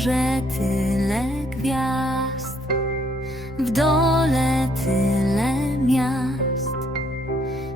górze tyle gwiazd, w dole tyle miast.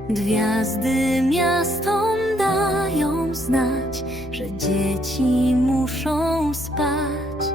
Gwiazdy miastom dają znać, że dzieci muszą spać.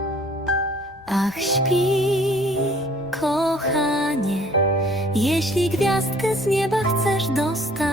Ach, śpi, kochanie, jeśli gwiazdkę z nieba chcesz, dostaniesz.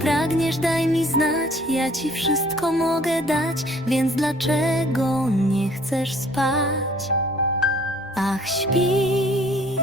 Pragniesz, daj mi znać, ja ci wszystko mogę dać, więc dlaczego nie chcesz spać? Ach, śpi,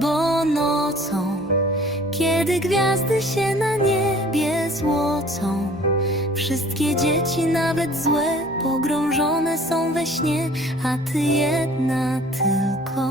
bo nocą, kiedy gwiazdy się na niebie złocą, wszystkie dzieci, nawet złe, pogrążone są we śnie, a ty jedna tylko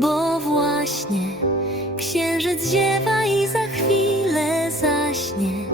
bo właśnie księżyc ziewa i za chwilę zaśnie.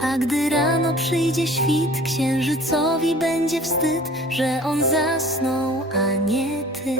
A gdy rano przyjdzie świt, księżycowi będzie wstyd, że on zasnął, a nie ty.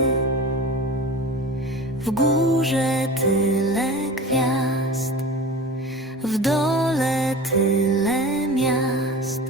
W górze tyle gwiazd, w dole tyle miast.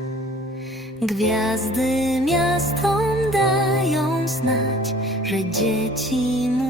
Gwiazdy miastom dają znać, że dzieci muszą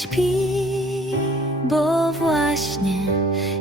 śpi, bo właśnie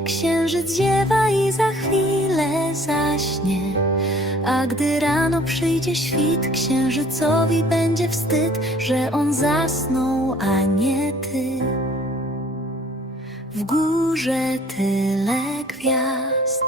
księżyc ziewa i za chwilę zaśnie. A gdy rano przyjdzie świt, księżycowi będzie wstyd, że on zasnął, a nie ty. W górze tyle gwiazd,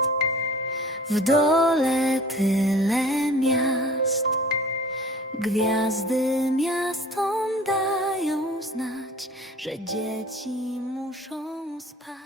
w dole tyle miast. Gwiazdy miastom że dzieci muszą spać.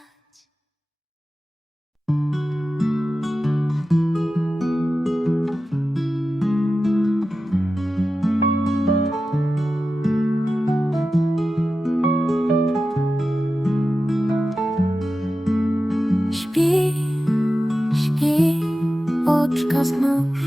Oczka zmruż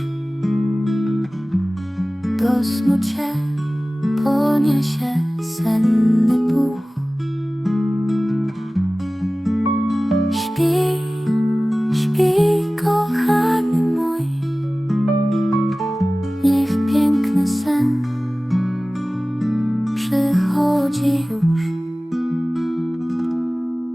Do snu cię poniesie senny puch Śpi,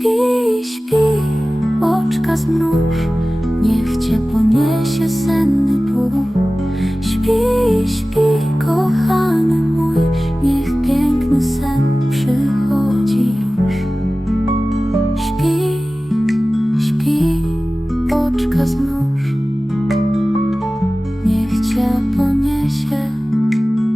Śpi, śpi, oczka zmruż, niech cię poniesie senny puch.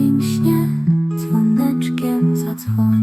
moim śnie dzwoneczkiem zadzwoni.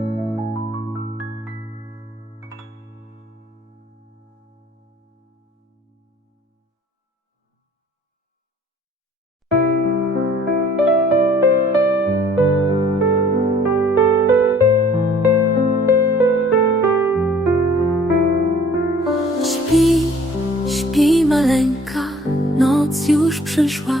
Już przyszła,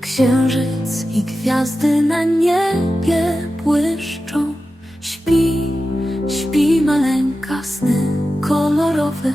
księżyc i gwiazdy na niebie błyszczą. Śpi, śpi maleńka sny kolorowe.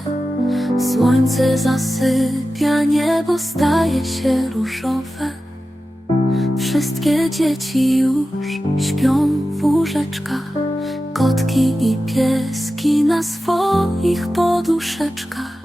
Słońce zasypia, niebo staje się różowe. Wszystkie dzieci już śpią w łóżeczkach. Kotki i pieski na swoich poduszeczkach.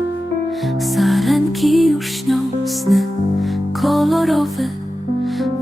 Sarenki już śnią sny kolorowe.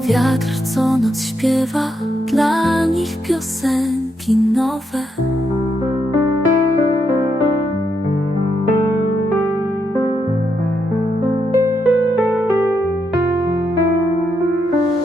Wiatr co noc śpiewa dla nich piosenki nowe.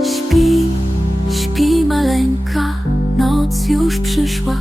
Śpi, śpi maleńka, noc już przyszła.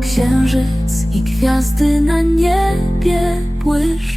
Księżyc i gwiazdy na niebie błyszczą.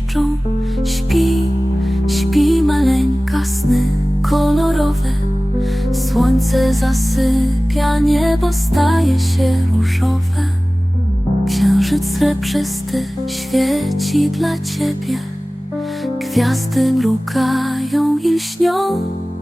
Zasypia, niebo staje się różowe. Księżyc srebrzysty świeci dla ciebie. Gwiazdy mrukają i lśnią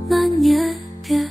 na niebie.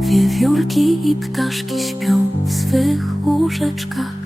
Wiewiórki i ptaszki śpią w swych łóżeczkach.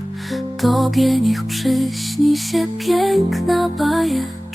Tobie niech przyśni się piękna bajeczka.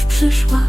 Już przyszła.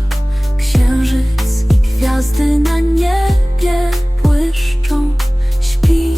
Księżyc i gwiazdy na niebie błyszczą. Śpi,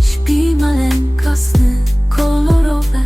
śpi maleńka, sny kolorowe.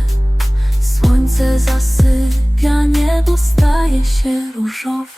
Słońce zasypia, niebo staje się różowe.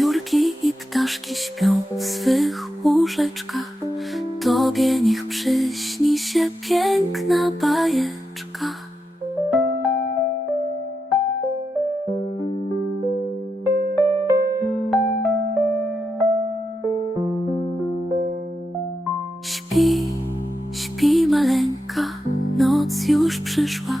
Przyszła.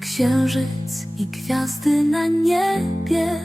Księżyc i gwiazdy na niebie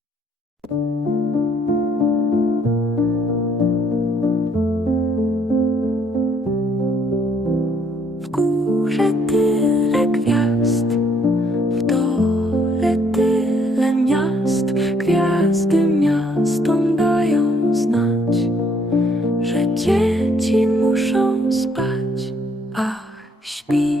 dzieci muszą spać. Ach, śpi,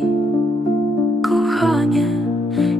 kochanie,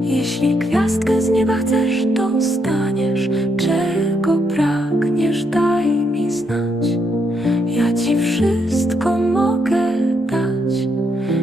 jeśli gwiazdkę z nieba chcesz, dostaniesz. Czego pragniesz, daj mi znać. Ja ci wszystko mogę dać,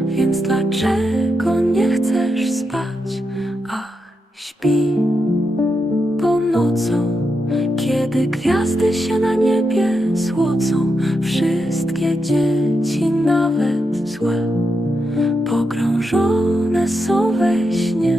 więc dlaczego nie chcesz spać? Ach, śpi, bo nocą, kiedy gwiazdy się na niebie złocą, wszystkie dzieci, nawet złe, pogrążone są we śnie,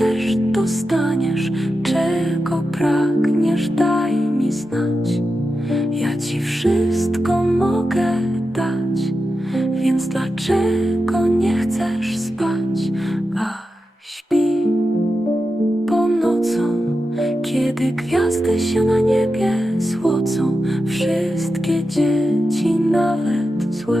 Gdy gwiazdy się na niebie słocą Wszystkie dzieci, nawet złe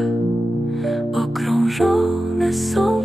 Okrążone są